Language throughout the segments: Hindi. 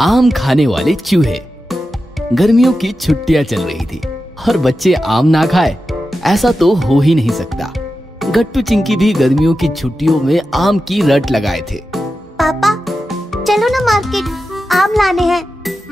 आम खाने वाले चूहे। गर्मियों की छुट्टियाँ चल रही थी। और बच्चे आम ना खाए ऐसा तो हो ही नहीं सकता। गट्टू चिंकी भी गर्मियों की छुट्टियों में आम की रट लगाए थे। पापा चलो ना मार्केट आम लाने हैं।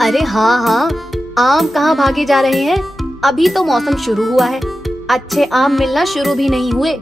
अरे हाँ हाँ आम कहाँ भागे जा रहे हैं? अभी तो मौसम शुरू हुआ है। अच्छे आम मिलना शुरू भी नहीं हुए।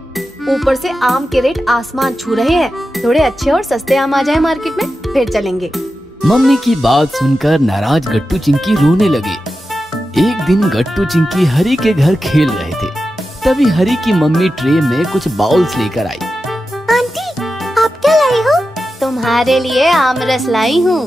ऊपर से आम के रेट आसमान छू रहे हैं। थोड़े अच्छे और सस्ते आम आ जाए मार्केट में फिर चलेंगे। मम्मी की बात सुनकर नाराज़ गट्टू चिंकी रोने लगे। एक दिन गट्टू चिंकी हरी के घर खेल रहे थे। तभी हरी की मम्मी ट्रे में कुछ बाउल्स लेकर आई। आंटी आप क्या लाई हो? तुम्हारे लिए आम रस लाई हूँ।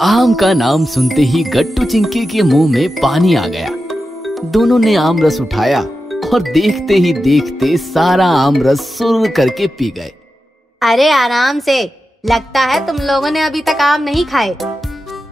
आम का नाम सुनते ही गट्टू चिंकी के मुँह में पानी आ गया। दोनों ने आम रस उठाया और देखते ही देखते सारा आम रस सुर करके पी गए। अरे आराम से लगता है तुम लोगों ने अभी तक आम नहीं खाए।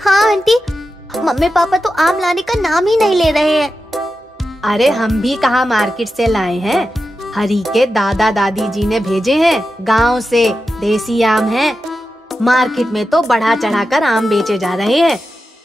हाँ आंटी। मम्मी पापा तो आम लाने का नाम ही नहीं ले रहे हैं। अरे हम भी कहा मार्केट से लाए हैं? हरी के दादा दादी जी ने भेजे हैं गाँव से देसी आम है। मार्केट में तो बढ़ा चढ़ाकर आम बेचे जा रहे हैं।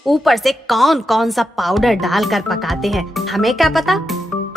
ऊपर से कौन कौन सा पाउडर डालकर पकाते हैं हमें क्या पता?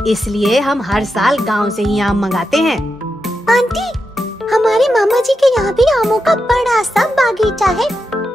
इसलिए हम हर साल गाँव से ही आम मंगाते हैं। आंटी हमारे मामा जी के यहाँ भी आमों का बड़ा सा बागीचा है।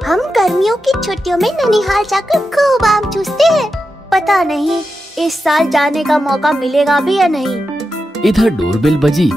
हम गर्मियों की छुट्टियों में ननिहाल जाकर खूब आम चूसते हैं। पता नहीं इस साल जाने का मौका मिलेगा भी या नहीं। इधर डोरबेल बजी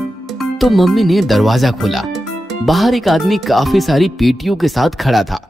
तो मम्मी ने दरवाज़ा खोला। बाहर एक आदमी काफ़ी सारी पेटियों के साथ खड़ा था।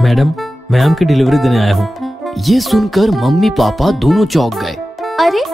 मैडम मैं आम की डिलीवरी देने आया हूँ। ये सुनकर मम्मी पापा दोनों चौक गए। अरे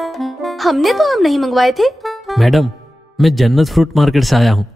हमने तो आम नहीं मंगवाए थे। मैडम मैं जन्नत फ्रूट मार्केट से आया हूँ।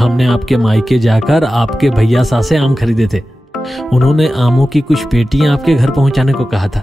हमने आपके मायके जाकर आपके भैया सा से आम खरीदे थे। उन्होंने आमों की कुछ पेटियाँ आपके घर पहुँचाने को कहा था।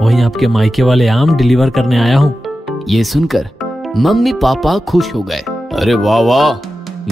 वहीं आपके मायके वाले आम डिलीवर करने आया हूँ। ये सुनकर मम्मी पापा खुश हो गए। अरे वाह वाह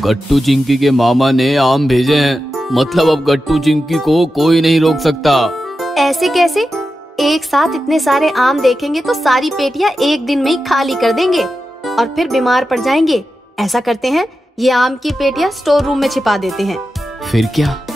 गट्टू चिंकी के मामा ने आम भेजे हैं। मतलब अब गट्टू चिंकी को कोई नहीं रोक सकता। ऐसे कैसे? एक साथ इतने सारे आम देखेंगे तो सारी पेटियाँ एक दिन में ही खाली कर देंगे। और फिर बीमार पड़ जाएँगे। ऐसा करते हैं ये आम की पेटियाँ स्टोर रूम में छिपा देते हैं। फिर क्या?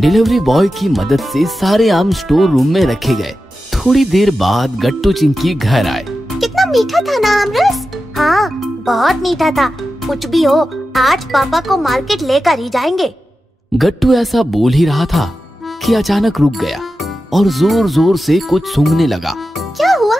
डिलीवरी बॉय की मदद से सारे आम स्टोर रूम में रखे गए। थोड़ी देर बाद गट्टू चिंकी घर आए। कितना मीठा था ना आमरस? हाँ बहुत मीठा था। कुछ भी हो आज पापा को मार्केट लेकर ही जाएँगे। गट्टू ऐसा बोल ही रहा था कि अचानक रुक गया और ज़ोर ज़ोर से कुछ सूंघने लगा। क्या हुआ?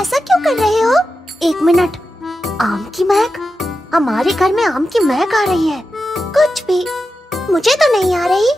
ऐसा क्यों कर रहे हो? एक मिनट। आम की महक? हमारे घर में आम की महक आ रही है। कुछ भी। मुझे तो नहीं आ रही।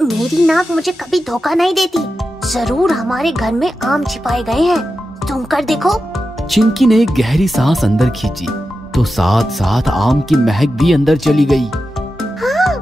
मेरी नाक मुझे कभी धोखा नहीं देती। ज़रूर हमारे घर में आम छिपाए गए हैं। तुम कर देखो। चिंकी ने एक गहरी सांस अंदर खींची तो साथ साथ आम की महक भी अंदर चली गई। हाँ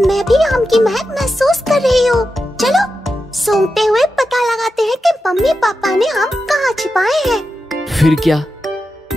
मैं भी आम की महक महसूस कर रही हूँ। चलो सूंघते हुए पता लगाते हैं कि मम्मी पापा ने आम कहाँ छिपाए हैं। फिर क्या?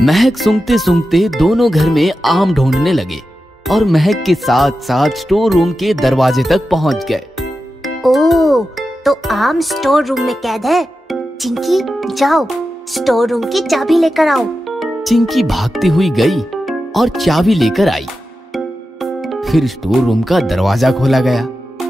महक सूंघते सूंघते दोनों घर में आम ढूँढने लगे और महक के साथ साथ स्टोर रूम के दरवाजे तक पहुँच गए। ओ तो आम स्टोर रूम में कैद है? चिंकी जाओ स्टोर रूम की चाबी लेकर आओ। चिंकी भागती हुई गई और चाबी लेकर आई। फिर स्टोर रूम का दरवाज़ा खोला गया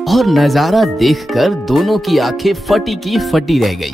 और नज़ारा देखकर दोनों की आँखें फटी की फटी रह गई।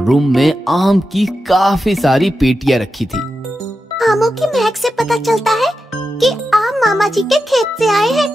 रूम में आम की काफ़ी सारी पेटियाँ रखी थी। आमों की महक से पता चलता है कि आम मामा जी के खेत से आए हैं।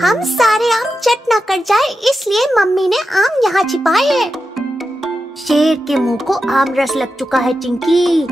हम सारे आम चट न कर जाए इसलिए मम्मी ने आम यहाँ छिपाए हैं। शेर के मुँह को आम रस लग चुका है चिंकी।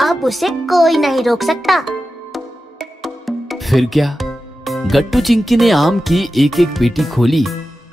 अब उसे कोई नहीं रोक सकता। फिर क्या? गट्टू चिंकी ने आम की एक एक पेटी खोली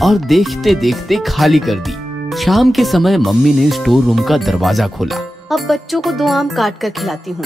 और देखते देखते खाली कर दी। शाम के समय मम्मी ने स्टोर रूम का दरवाज़ा खोला। अब बच्चों को दो आम काट कर खिलाती हूँ।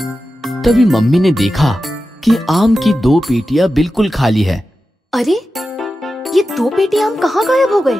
तभी मम्मी ने देखा कि आम की दो पेटियाँ बिल्कुल खाली है। अरे ये दो पेटी आम कहाँ गायब हो गए?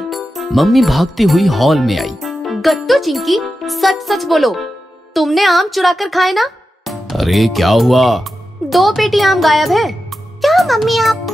मम्मी भागती हुई हॉल में आई। गट्टू चिंकी सच सच बोलो तुमने आम चुरा कर खाए ना? अरे क्या हुआ? दो पेटी आम गायब है। क्या मम्मी आप?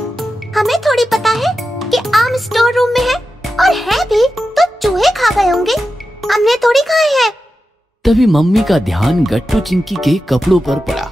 हमें थोड़ी पता है कि आम स्टोर रूम में है। और है भी तो चूहे खा गए होंगे। हमने थोड़ी खाए हैं। तभी मम्मी का ध्यान गट्टू चिंकी के कपड़ों पर पड़ा।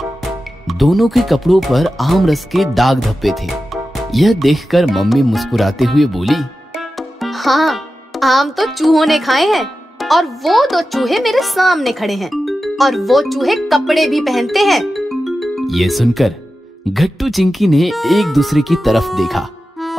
दोनों के कपड़ों पर आम रस के दाग धब्बे थे। यह देखकर मम्मी मुस्कुराते हुए बोली हाँ आम तो चूहों ने खाए हैं और वो दो चूहे मेरे सामने खड़े हैं और वो चूहे कपड़े भी पहनते हैं। ये सुनकर गट्टू चिंकी ने एक दूसरे की तरफ़ देखा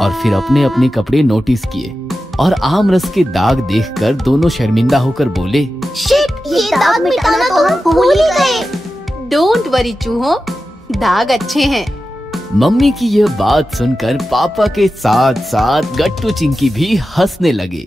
और फिर अपने अपने कपड़े नोटिस किए। और आम रस के दाग देखकर दोनों शर्मिंदा होकर बोले शिट ये दाग मिटाना तो हम भूल ही गए। डोंट वरी चूहों दाग अच्छे हैं। मम्मी की यह बात सुनकर पापा के साथ साथ गट्टू चिंकी भी हंसने लगे।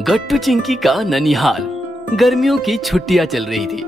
गट्टू चिंकी का ननिहाल गर्मियों की छुट्टियाँ चल रही थी।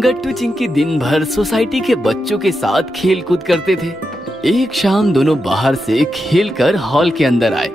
गट्टू चिंकी दिन भर सोसाइटी के बच्चों के साथ खेल कूद करते थे। एक शाम दोनों बाहर से खेलकर हॉल के अंदर आए।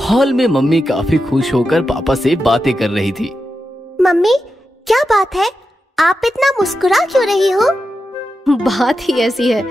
हॉल में मम्मी काफ़ी खुश होकर पापा से बातें कर रही थी। मम्मी क्या बात है? आप इतना मुस्कुरा क्यों रही हो? बात ही ऐसी है।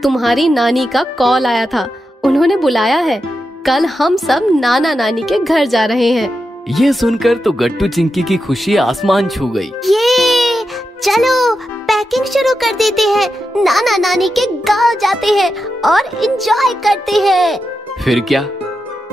तुम्हारी नानी का कॉल आया था। उन्होंने बुलाया है। कल हम सब नाना नानी के घर जा रहे हैं। ये सुनकर तो गट्टू चिंकी की खुशी आसमान छू गई। ये चलो पैकिंग शुरू कर देते हैं। नाना नानी के गाँव जाते हैं और एंजॉय करते हैं। फिर क्या?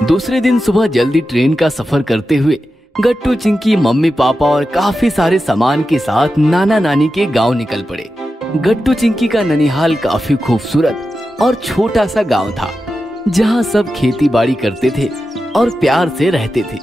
दूसरे दिन सुबह जल्दी ट्रेन का सफ़र करते हुए, गट्टू, चिंकी, मम्मी, पापा और काफ़ी सारे सामान के साथ नाना नानी के गाँव निकल पड़े। गट्टू, चिंकी का ननिहाल काफ़ी खूबसूरत और छोटा सा गाँव था, जहाँ सब खेती बाड़ी करते थे और प्यार से रहते थे।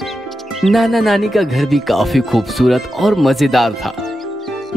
नाना नानी का घर भी काफ़ी खूबसूरत और मज़ेदार था।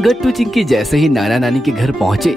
गट्टू, चिंकी जैसे ही नाना नानी के घर पहुँचे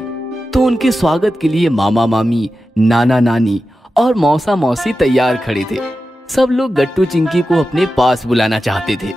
तो उनके स्वागत के लिए मामा, मामी, नाना नानी और मौसा मौसी तैयार खड़े थे। सब लोग गट्टू चिंकी को अपने पास बुलाना चाहते थे।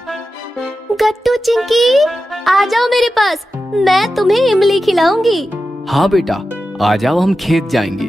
गट्टू चिंकी आ जाओ मेरे पास मैं तुम्हें इमली खिलाऊँगी। हाँ बेटा आ जाओ हम खेत जाएँगे।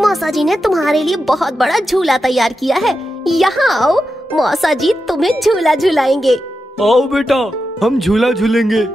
मौसा जी ने तुम्हारे लिए बहुत बड़ा झूला तैयार किया है। यहाँ आओ मौसा जी तुम्हें झूला झुलाएँगे। आओ बेटा हम झूला झूलेंगे।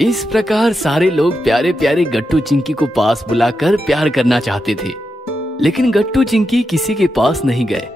इस प्रकार सारे लोग प्यारे प्यारे गट्टू चिंकी को पास बुलाकर प्यार करना चाहते थे। लेकिन गट्टू चिंकी किसी के पास नहीं गए।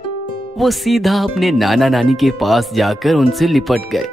वो सीधा अपने नाना नानी के पास जाकर उनसे लिपट गए।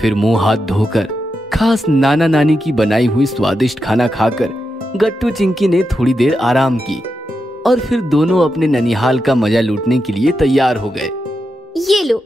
फिर मुँह हाथ धोकर, खास नाना नानी की बनाई हुई स्वादिष्ट खाना खाकर, गट्टू चिंकी ने थोड़ी देर आराम की और फिर दोनों अपने ननिहाल का मज़ा लूटने के लिए तैयार हो गए। ये लो,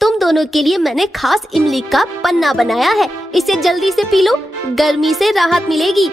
तुम दोनों के लिए मैंने खास इमली का पन्ना बनाया है। इसे जल्दी से पी लो, गर्मी से राहत मिलेगी।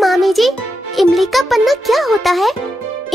मामी जी इमली का पन्ना क्या होता है?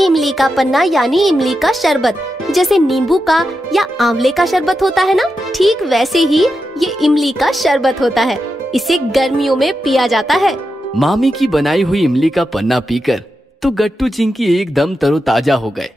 इमली का पन्ना यानी इमली का शरबत। जैसे नींबू का या आंवले का शरबत होता है ना? ठीक वैसे ही ये इमली का शरबत होता है। इसे गर्मियों में पिया जाता है। मामी की बनाई हुई इमली का पन्ना पीकर तो गट्टू चिंकी एकदम तरोताजा हो गए।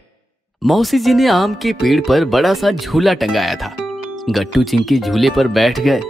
मौसी जी ने आम के पेड़ पर बड़ा सा झूला टंगाया था। गट्टू चिंकी झूले पर बैठ गए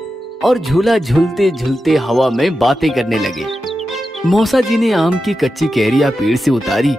और झूला झूलते झूलते हवा में बातें करने लगे। मौसा जी ने आम की कच्ची कैरिया पेड़ से उतारी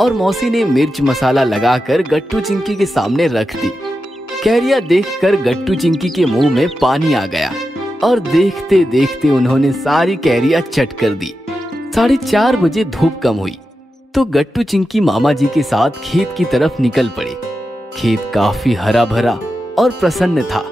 और मौसी ने मिर्च मसाला लगाकर गट्टू चिंकी के सामने रख दी। कैरिया देखकर गट्टू चिंकी के मुँह में पानी आ गया और देखते देखते उन्होंने सारी कैरिया चट कर दी। साढ़े चार बजे धूप कम हुई तो गट्टू चिंकी मामा जी के साथ खेत की तरफ़ निकल पड़े। खेत काफ़ी हरा भरा और प्रसन्न था।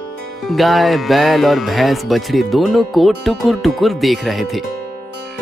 गाय, बैल और भैंस बछड़े दोनों को टुकुर टुकुर देख रहे थे।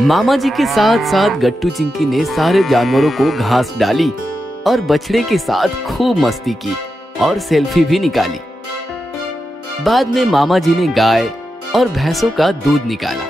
मामा जी के साथ साथ गट्टू चिंकी ने सारे जानवरों को घास डाली और बछड़े के साथ खूब मस्ती की और सेल्फी भी निकाली। बाद में मामा जी ने गाय और भैंसों का दूध निकाला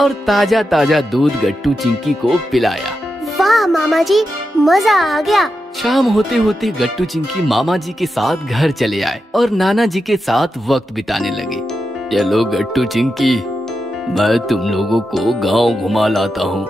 और ताज़ा ताज़ा दूध गट्टू चिंकी को पिलाया। वाह मामा जी मज़ा आ गया। शाम होते होते गट्टू चिंकी मामा जी के साथ घर चले आए और नाना जी के साथ वक्त बिताने लगे। चलो गट्टू चिंकी। मैं तुम लोगों को गाँव घुमा लाता हूँ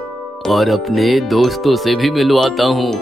और अपने दोस्तों से भी मिलवाता हूँ।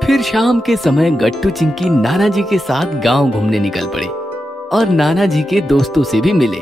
फिर शाम के समय गट्टू चिंकी नाना जी के साथ गाँव घूमने निकल पड़े और नाना जी के दोस्तों से भी मिले।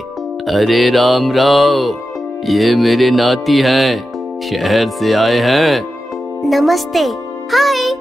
अरे राम राव ये मेरे नाती हैं शहर से आए हैं। नमस्ते। हाय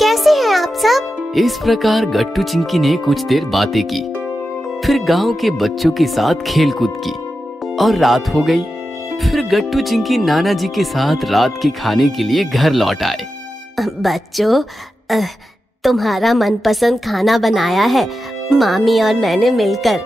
कैसे हैं आप सब? इस प्रकार गट्टू चिंकी ने कुछ देर बातें की फिर गाँव के बच्चों के साथ खेल कूद की। और रात हो गई। फिर गट्टू चिंकी नाना जी के साथ रात के खाने के लिए घर लौट आए। बच्चों तुम्हारा मनपसंद खाना बनाया है। मामी और मैंने मिलकर।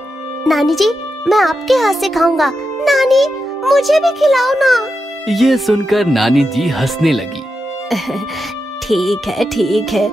नानी जी मैं आपके हाथ से खाऊँगा। नानी मुझे भी खिलाओ ना। ये सुनकर नानी जी हंसने लगी। ठीक है ठीक है।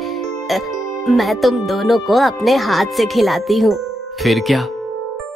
मैं तुम दोनों को अपने हाथ से खिलाती हूँ। फिर क्या?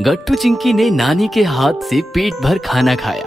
गट्टू चिंकी ने नानी के हाथ से पेट भर खाना खाया।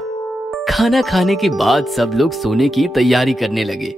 खाना खाने के बाद सब लोग सोने की तैयारी करने लगे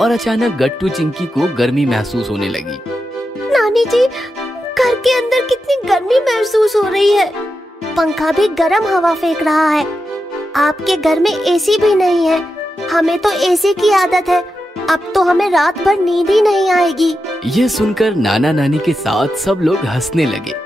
और अचानक गट्टू चिंकी को गर्मी महसूस होने लगी। नानी जी घर के अंदर कितनी गर्मी महसूस हो रही है। पंखा भी गर्म हवा फेंक रहा है। आपके घर में एसी भी नहीं है। हमें तो एसी की आदत है। अब तो हमें रात भर नींद ही नहीं आएगी। ये सुनकर नाना नानी के साथ सब लोग हंसने लगे।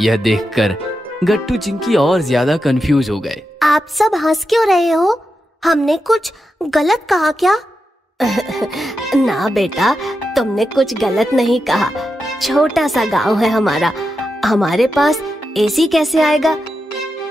यह देखकर गट्टू चिंकी और ज़्यादा कंफ्यूज हो गए। आप सब हंस क्यों रहे हो? हमने कुछ गलत कहा क्या? ना बेटा तुमने कुछ गलत नहीं कहा। छोटा सा गाँव है हमारा। हमारे पास एसी कैसे आएगा?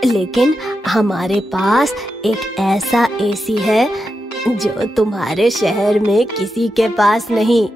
लेकिन हमारे पास एक ऐसा एसी है जो तुम्हारे शहर में किसी के पास नहीं।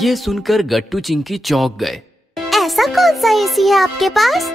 ये सुनकर गट्टू चिंकी चौंक गए। ऐसा कौन सा एसी है आपके पास?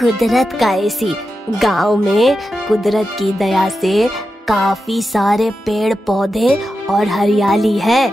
कुदरत का एसी गाँव में कुदरत की दया से काफ़ी सारे पेड़ पौधे और हरियाली है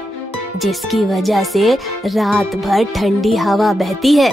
जिसकी वजह से रात भर ठंडी हवा बहती है।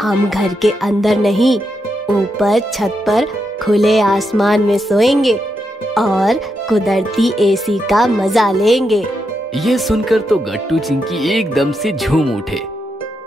हम घर के अंदर नहीं ऊपर छत पर खुले आसमान में सोएँगे और कुदरती एसी का मज़ा लेंगे। ये सुनकर तो गट्टू चिंकी एकदम से झूम उठे।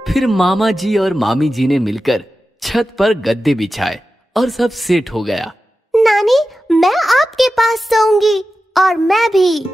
फिर मामा जी और मामी जी ने मिलकर छत पर गद्दे बिछाए और सब सेट हो गया। नानी मैं आपके पास सोऊँगी और मैं भी।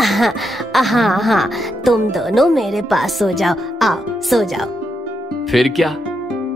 हाँ हाँ हाँ तुम दोनों मेरे पास सो जाओ। आओ सो जाओ। फिर क्या?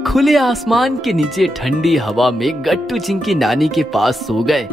खुले आसमान के नीचे ठंडी हवा में गट्टू चिंकी नानी के पास सो गए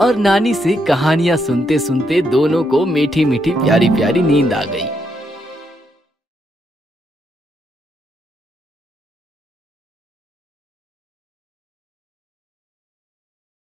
और नानी से कहानियाँ सुनते सुनते दोनों को मीठी मीठी प्यारी प्यारी नींद आ गई।